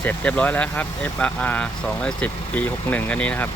เสร็จเรียบร้อยแล้วครับ FRR 210 ปี 61 อันนี้นะครับ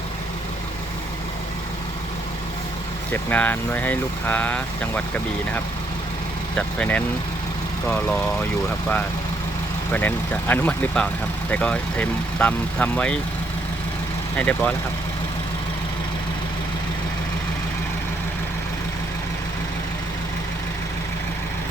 เก็บงานไว้ให้ลูกค้าจังหวัดกระบี่นะครับ จัดไฟแนนซ์ก็รออยู่ครับว่าไฟแนนซ์จะอนุมัติหรือเปล่านะครับ แต่ก็เทมตามทำไว้ให้เรียบร้อยแล้วครับ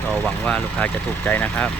ก็หวังว่าลูกค้าจะถูกใจนะครับ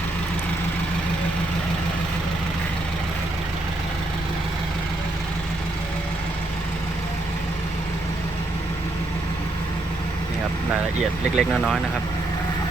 ครับรายละเอียดเล็ก ๆ น้อยๆนะครับ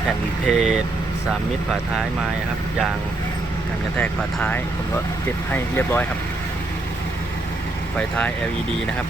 แผ่นเพจสามมิตรฝาท้ายไม้ครับยางการกระแทกฝาท้าย ผมก็เก็บให้เรียบร้อยครับ ไฟท้าย LED นะครับ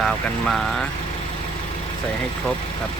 ดาวกันหมา ใส่ให้ครบครับ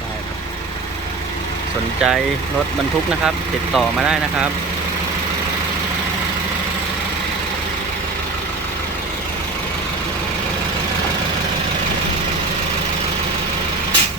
ได้ครับ สนใจรถบรรทุกนะครับ ติดต่อมาได้นะครับ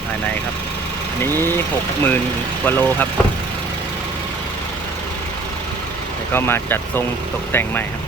ภาย ในครับ อันนี้หกหมื่นกว่าโลครับ แล้วก็มาจัดทรงตกแต่งใหม่ครับ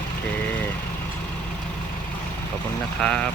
โอเค ขอบคุณนะครับ